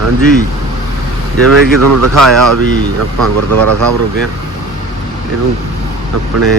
ਹਾਂਜੀ। ਜਿਵੇਂ ਕਿ ਤੁਹਾਨੂੰ ਦਿਖਾਇਆ ਵੀ ਆਪਾਂ ਗੁਰਦੁਆਰਾ ਸਾਹਿਬ ਰੁਕੇ ਆ ਇਹਨੂੰ ਆਪਣੇ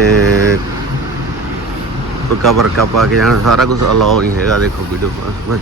ਪੱਕਾ ਵਰਕਾ ਪਾ ਕੇ ਜਾਣਾ, ਸਾਰਾ ਕੁਝ ਅਲਾਉ ਨਹੀਂ ਹੈਗਾ, ਦੇਖੋ ਵੀਡੀਓ ਪਾਸ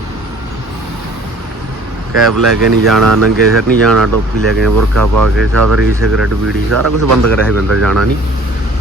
ਕੈਬ ਲੈ ਕੇ ਨਹੀਂ ਜਾਣਾ, ਨੰਗੇ ਸਿਰ ਨਹੀਂ ਜਾਣਾ, ਟੋਪੀ ਲੈ ਕੇ, ਬੁਰਕਾ ਪਾ ਕੇ, ਚਾਦਰੀ, ਸਿਗਰਟ, ਬੀੜੀ, ਸਾਰਾ ਕੁਝ ਬੰਦ ਕਰਿਆ ਹੈ ਅੰਦਰ ਜਾਣਾ ਨਹੀਂ।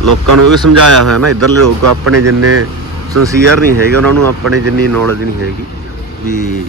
ਲੋਕਾਂ ਨੂੰ ਇਹ ਵੀ ਸਮਝਾਇਆ ਹੋਇਆ ਨਾ, ਇੱਧਰਲੇ ਲੋਕ ਆਪਣੇ ਜਿੰਨੇ ਸਿੰਸੀਅਰ ਨਹੀਂ ਹੈਗੇ, ਉਹਨਾਂ ਨੂੰ ਆਪਣੇ ਜਿੰਨੀ ਨੌਲੇਜ ਨਹੀਂ ਹੈਗੀ, ਵੀ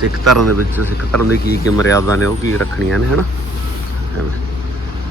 ਸਿੱਖ ਧਰਮ ਦੇ ਵਿੱਚ, ਸਿੱਖ ਧਰਮ ਦੀ ਕੀ ਕੀ ਮਰਿਆਦਾ ਨੇ, ਉਹ ਕੀ ਰੱਖਣੀਆਂ ਨੇ, ਹਨਾ? ਐਵੇਂ।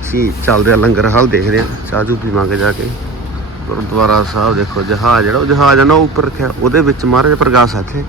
ਅਸੀਂ ਚੱਲਦੇ ਆ ਲੰਗਰ ਹਾਲ ਦੇਖਦੇ ਆ ਚਾਜੂ ਪੀਵਾਂਗੇ ਜਾ ਕੇ। ਗੁਰਦੁਆਰਾ ਸਾਹਿਬ ਦੇਖੋ, ਜਹਾਜ਼ ਜਿਹੜਾ, ਉਹ ਜਹਾਜ਼ ਆ ਨਾ, ਉਹ ਉੱਪਰ ਰੱਖਿਆ, ਉਹਦੇ ਵਿੱਚ ਮਹਾਰਾਜ ਪ੍ਰਕਾਸ਼ ਆ ਇੱਥੇ।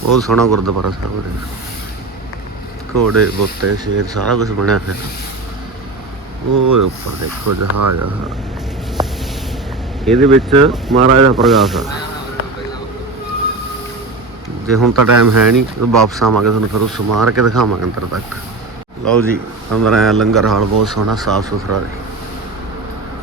ਬਹੁਤ ਸੋਹਣਾ ਗੁਰਦੁਆਰਾ ਸਾਹਿਬ ਦੇ ਘੋੜੇ, ਬੁੱਤੇ, ਸ਼ੇਰ, ਸਾਰਾ ਕੁਝ ਬਣਿਆ ਫਿਰ। ਉਹ ਉੱਪਰ ਦੇਖੋ, ਜਹਾਜ਼ ਆ। ਇਹਦੇ ਵਿੱਚ ਮਹਾਰਾਜ ਦਾ ਪ੍ਰਕਾਸ਼ ਆ। ਜੇ ਹੁਣ ਤਾਂ ਟਾਈਮ ਹੈ ਨਹੀਂ ਵਾਪਸ ਆਵਾਂਗੇ, ਤੁਹਾਨੂੰ ਫਿਰ ਉਹ ਮਾਰ ਕੇ ਦਿਖਾਵਾਂਗੇ ਅੰਦਰ ਤੱਕ। ਲਓ ਜੀ, ਅੰਦਰ ਆਇਆ, ਲੰਗਰ ਹਾਲ ਬਹੁਤ ਸੋਹਣਾ, ਸਾਫ਼ ਸੁਥਰਾ ਹੈ।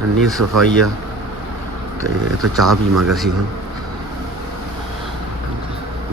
ਇੰਨੀ ਸਫ਼ਾਈ ਆ, ਤੇ ਇੱਥੇ ਚਾਹ ਪੀਵਾਂਗੇ ਅਸੀਂ ਹੁਣ।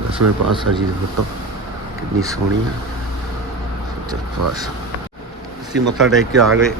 ਦਸਵੇਂ ਪਾਤਸ਼ਾਹ ਜੀ ਦੀ ਫੋਟੋ, ਕਿੰਨੀ ਸੋਹਣੀ ਆ। ਸੱਚਾ ਪਾਤਸ਼ਾਹ। ਅਸੀਂ ਮੱਥਾ ਟੇਕ ਕੇ ਆ ਗਏ।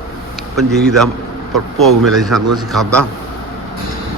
ਪੰਜੀਰੀ ਦਾ ਭੋਗ ਮਿਲਿਆ ਸਾਨੂੰ, ਅਸੀਂ ਖਾਦਾ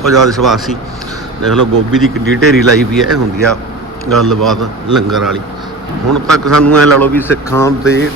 ਉਹ ਜ਼ਿਆਦਾ ਸਵਾਦ ਸੀ ਦੇਖ ਲਓ, ਗੋਭੀ ਦੀ ਕਿੰਨੀ ਢੇਰੀ ਲਾਈ ਪਈ ਹੈ ਹੁੰਦੀ ਆ ਗੱਲਬਾਤ ਲੰਗਰ ਵਾਲੀ। ਹੁਣ ਤੱਕ ਸਾਨੂੰ ਐ ਲਾ ਲਓ ਵੀ ਸਿੱਖਾਂ ਦੇ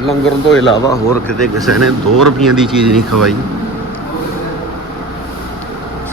ਲੰਗਰ ਤੋਂ ਇਲਾਵਾ ਹੋਰ ਕਿਤੇ ਕਿਸੇ ਨੇ 2 ਰੁਪਈਆਂ ਦੀ ਚੀਜ਼ ਨਹੀਂ ਖਵਾਈ।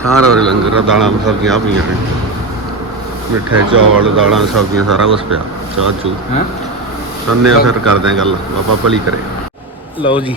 ਸਾਰਾ ਉਰੇ ਲੰਗਰ ਦਾਲਾਂ ਸਬਜ਼ੀਆਂ ਪਈਆਂ ਨੇ। ਮਿੱਠੇ ਚੌਲ ਦਾਲਾਂ ਸਬਜ਼ੀਆਂ ਸਾਰਾ ਕੁਝ ਪਿਆ। ਚਾਹ ਚੂ। ਹੈ? ਸੰਨੇ ਫਿਰ ਕਰਦੇ ਆ ਗੱਲ। ਬਾਬਾ ਭਲੀ ਕਰੇ। ਲਓ ਜੀ।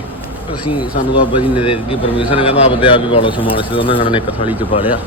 ਅਸੀਂ ਸਾਨੂੰ ਬਾਬਾ ਜੀ ਨੇ ਦੇ ਦਿੱਤੀ ਪਰਮਿਸ਼ਨ ਕਹਿੰਦਾ ਆਪਦੇ ਆਪ ਹੀ ਵਾਲੋ ਸਮਾਨ ਸੀ ਉਹਨਾਂ ਨੇ ਇੱਕ ਥਾਲੀ ਚ ਪਾ ਲਿਆ।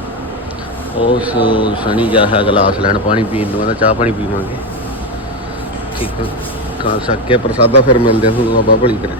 ਉਸ ਸਣੀ ਗਿਆ ਹੈ ਗਲਾਸ ਲੈਣ ਪਾਣੀ ਪੀਣ ਨੂੰ ਕਹਿੰਦਾ ਚਾਹ ਪਾਣੀ ਪੀਵਾਂਗੇ। ਠੀਕ ਹੈ ਖਾ ਸਕ ਕੇ ਪ੍ਰਸਾਦਾ ਫਿਰ ਮਿਲਦੇ ਤੁਹਾਨੂੰ ਬਾਬਾ ਭਲੀ ਕਰੇ।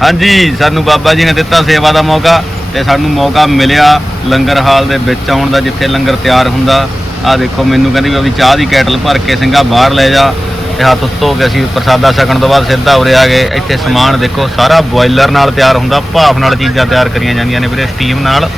ਹਾਂਜੀ ਸਾਨੂੰ ਬਾਬਾ ਜੀ ਨੇ ਦਿੱਤਾ ਸੇਵਾ ਦਾ ਮੌਕਾ ਤੇ ਸਾਨੂੰ ਮੌਕਾ ਮਿਲਿਆ ਲੰਗਰ ਹਾਲ ਦੇ ਵਿੱਚ ਆਉਣ ਦਾ ਜਿੱਥੇ ਲੰਗਰ ਤਿਆਰ ਹੁੰਦਾ। ਆ ਦੇਖੋ ਮੈਨੂੰ ਕਹਿੰਦੀ ਵੀ ਆਪਣੀ ਚਾਹ ਦੀ ਕੈਟਲ ਭਰ ਕੇ ਸਿੰਘਾ ਬਾਹਰ ਲੈ ਜਾ। ਤੇ ਹੱਥ ਧੋ ਕੇ ਅਸੀਂ ਪ੍ਰਸਾਦਾ ਛਕਣ ਤੋਂ ਬਾਅਦ ਸਿੱਧਾ ਉਰੇ ਆ ਗਏ। ਇੱਥੇ ਸਮਾਨ ਦੇਖੋ ਸਾਰਾ ਬੋਇਲਰ ਨਾਲ ਤਿਆਰ ਹੁੰਦਾ। ਭਾਫ ਨਾਲ ਚੀਜ਼ਾਂ ਤਿਆਰ ਕਰੀਆਂ ਜਾਂਦੀਆਂ ਨੇ ਵੀਰੇ ਸਟੀਮ ਨਾਲ।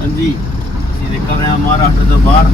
ਹਾਂਜੀ। ਅਸੀਂ ਰਹੇ ਹਾਂ ਮਹਾਰਾਸ਼ਟਰ ਤੋਂ ਬਾਹਰ।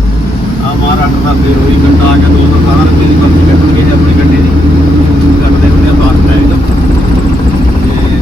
ਆ ਮਹਾਰਾਸ਼ਟਰ ਦਾ ਬੇਰੋਈ ਗੱਡਾ ਆ ਗਿਆ 217 ਰੁਪਏ ਦੀ ਪਰਚੀ ਕੱਟਣਗੇ ਜੀ ਆਪਣੀ ਗੱਡੀ ਦੀ। ਕੱਟਦੇ ਹੁੰਦੇ ਆ ਬਾਸ ਟੈਗ ਤੇ।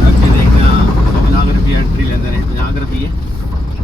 ਅੱਗੇ ਦੇਖਦੇ ਹਾਂ 50 ਰੁਪਏ ਐਂਟਰੀ ਲੈਂਦੇ ਨੇ 50 ਰੁਪਏ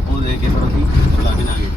ਉਹ ਦੇ ਕੇ ਫਿਰ ਅਸੀਂ ਚਲਾ ਕੇ ਜਾਗੇ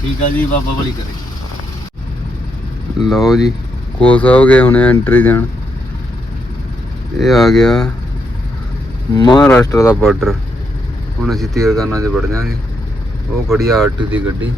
ਠੀਕ ਆ ਜੀ, ਬਾਬਾ ਬਲੀ ਕਰੇ। ਲਓ ਜੀ, ਕੋਸ ਹੋ ਗਏ ਹੁਣੇ ਐਂਟਰੀ ਦੇਣ। ਇਹ ਆ ਗਿਆ ਮਹਾਰਾਸ਼ਟਰ ਦਾ ਬਾਰਡਰ ਹੁਣ ਅਸੀਂ ਤੇਲਗਾਨਾ 'ਚ ਵੜ ਜਾਾਂਗੇ ਉਹ ਖੜੀ ਆਰਟੀ ਦੀ ਗੱਡੀ।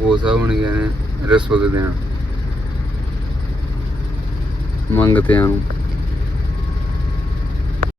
ਉਹ ਸਭ ਹੁਣ ਗਏ ਨੇ, ਰਿਸ਼ਵਤ ਦੇਣ ਮੰਗਤਿਆਂ ਨੂੰ।